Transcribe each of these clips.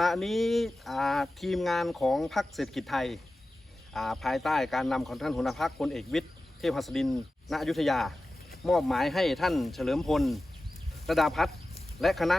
ณะนี้ทีมงานของพรรคเศรษฐกิจไทย ภายใต้การนำของท่านหัวหน้าพรรคพลเอกวิทย์เทพหัสดินณอยุธยา มอบหมายให้ท่านเฉลิมพลระดาพัฒน์และคณะ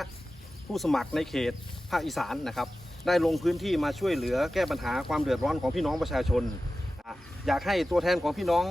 ผู้สมัครในเขตภาคอีสานนะครับ ได้ลงพื้นที่มาช่วยเหลือแก้ปัญหาความเดือดร้อนของพี่น้องประชาชนอะอยากให้ตัวแทนของพี่น้อง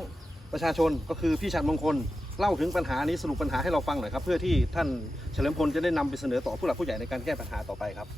ประชาชนก็คือพี่ชัดมงคลเล่าถึงปัญหานี้สรุปปัญหาให้เราฟังหน่อยครับ เพื่อที่ท่านเฉลิมพลจะได้นำไปเสนอต่อผู้หลักผู้ใหญ่ในการแก้ปัญหาต่อไปครับ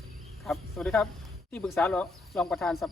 ครับสวัสดีครับที่ปรึกษารองรองประธานส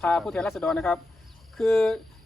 ภาผู้แทนราษฎรนะครับ คือ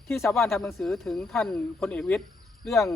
ที่ชาวบ้านทำหนังสือถึงท่านพลเอกวิทย์เรื่อง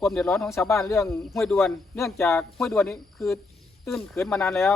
ความเดือดร้อนของชาวบ้านเรื่องห้วยดวน เนื่องจากห้วยดวนนี้คือตื้นเขินมานานแล้ว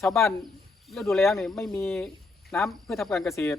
ชาวบ้านฤดูแล้งนี่ไม่มีน้ำเพื่อทำการเกษตร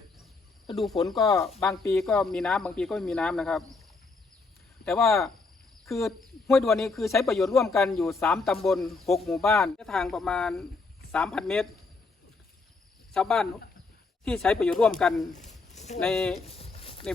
ฤดูฝนก็บางปีก็มีน้ำบางปีก็ไม่มีน้ำนะครับ แต่ว่า คือห้วยดวนนี้คือใช้ประโยชน์ร่วมกันอยู่สามตำบลหกหมู่บ้านระยะทางประมาณสามพันเมตร ชาวบ้านที่ใช้ประโยชน์ร่วมกันในใน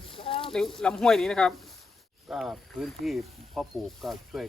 ในลำห้วยนี้นะครับ ก็พื้นที่เพาะปลูกก็ช่วย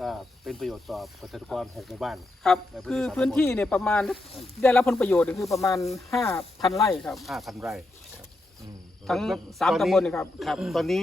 ก็เป็นประโยชน์ต่อเกษตรกรหกหมู่บ้าน ครับ ในพื้นที่คือสามตำบล พื้นที่เนี่ยประมาณได้รับผลประโยชน์เนี่ยคือประมาณห้าพันไร่ครับ5,000ไร่ครับอืมทั้งแล้วสามอนตำนี้บลนะครับ ครับ ตอนนี้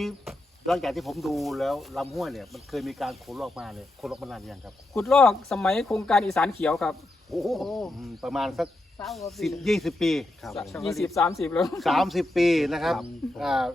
หลังจากที่ผมดูแล้วลำห้วยเนี่ยมันเคยมีการขุดลอกมาเนี่ยขุดลอกมานานยังครับขุดลอกสมัยโครงการอีสานเขียวครับ โอ้โหอืมประมาณสักเศร้ากว่าปีสิบยี่สิบปีครับยี่สิบสามสิบแล้ว สามสิบปีนะครับครับ อ่า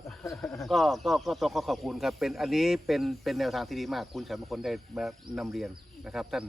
ก็ก็ก็ต้องขอขอบคุณครับ เป็นอันนี้เป็นเป็นแนวทางที่ดีมาก คุณฉันมงคลได้มานำเรียนนะครับ ท่าน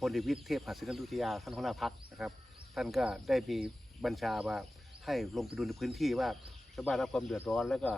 พลเอกวิทย์เทพหัสดินดุติยาท่านหัวหน้าพักนะครับ ท่านก็ได้มีบัญชาว่าให้ลงไปดูในพื้นที่ว่าชาวบ้านรับความเดือดร้อนแล้วก็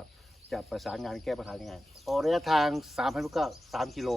จะประสานงานแก้ปัญหายังไงออกระยะทาง3 0 0 0ก็ 3 กิโล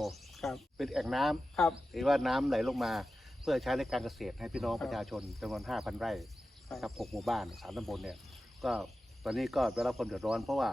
ครับเป็นแอ่งน้ำครับหรือว่าน้ำไหลลงมา เพื่อใช้ในการเกษตรให้พี่น้องครับประชาชนจำนวน 5,000 ไร่ครับครับหกหมู่บ้านสามตำบลเนี่ยก็ตอนนี้ก็ได้รับความเดือดร้อน เพราะว่า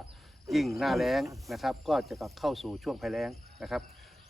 ยิ่งหน้าแล้งนะครับ ก็จะกลับเข้าสู่ช่วงภัยแล้งนะครับ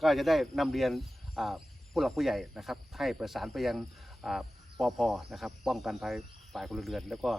ก็จะได้นำเรียนอ่าผู้หลักผู้ใหญ่นะครับ ให้ประสานไปยังอ่าปอพนะครับป้องกันภัยฝ่ายพลเรือน แล้วก็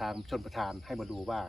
ทางชนประธานให้มาดูว่า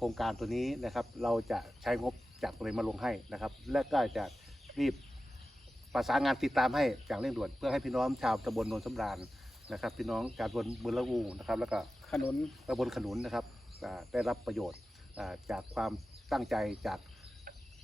โครงการตัวนี้นะครับ เราจะใช้งบจากตรงไหนมาลงให้นะครับ และก็จะรีบประสานงานติดตามให้อย่างเร่งด่วน เพื่อให้พี่น้องชาวตำบลโนนสำราญนะครับ พี่น้องชาวตำบลบุญละอูนะครับ แล้วก็ขนุนตำบลขนุนนะครับได้รับประโยชน์จากความตั้งใจจาก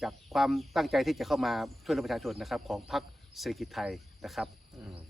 จากความตั้งใจที่จะเข้ามาช่วยเหลือประชาชนนะครับ ของพรรคเศรษฐกิจไทยนะครับ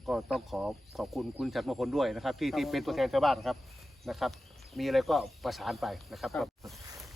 ก็ต้องขอขอบคุณคุณชัดมงคลด้วยนะครับ ที่ที่เป็นตัวแทนชาวบ้านครับนะครับ มีอะไรก็ประสานไปนะครับ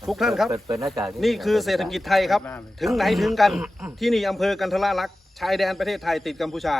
ทุกท่านครับ เปิดเปิดหน้ากากนี่คือเศรษฐกิจไทยครับ ถึงไหนถึงกันที่นี่อำเภอกันทละลักษณ์ชายแดนประเทศไทยติดกัมพูชา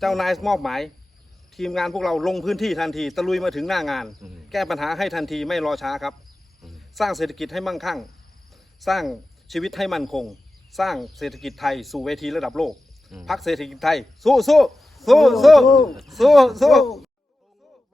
เจ้านายมอบหมาย ทีมงานพวกเราลงพื้นที่ทันทีตะลุยมาถึงหน้างาน อืม แก้ปัญหาให้ทันทีไม่รอช้าครับ อืม สร้างเศรษฐกิจให้มั่งคั่ง สร้างชีวิตให้มั่นคง สร้างเศรษฐกิจไทยสู่เวทีระดับโลกอืมพักเศรษฐกิจไทย สู้สู้สู้สู้สู้สู้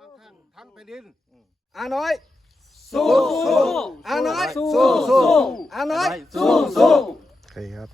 มั่งคั่งทั้งแผ่นดินอาน้อย สู้สู้อาน้อยสู้สู้อาน้อยสู้สู้โอเคครับ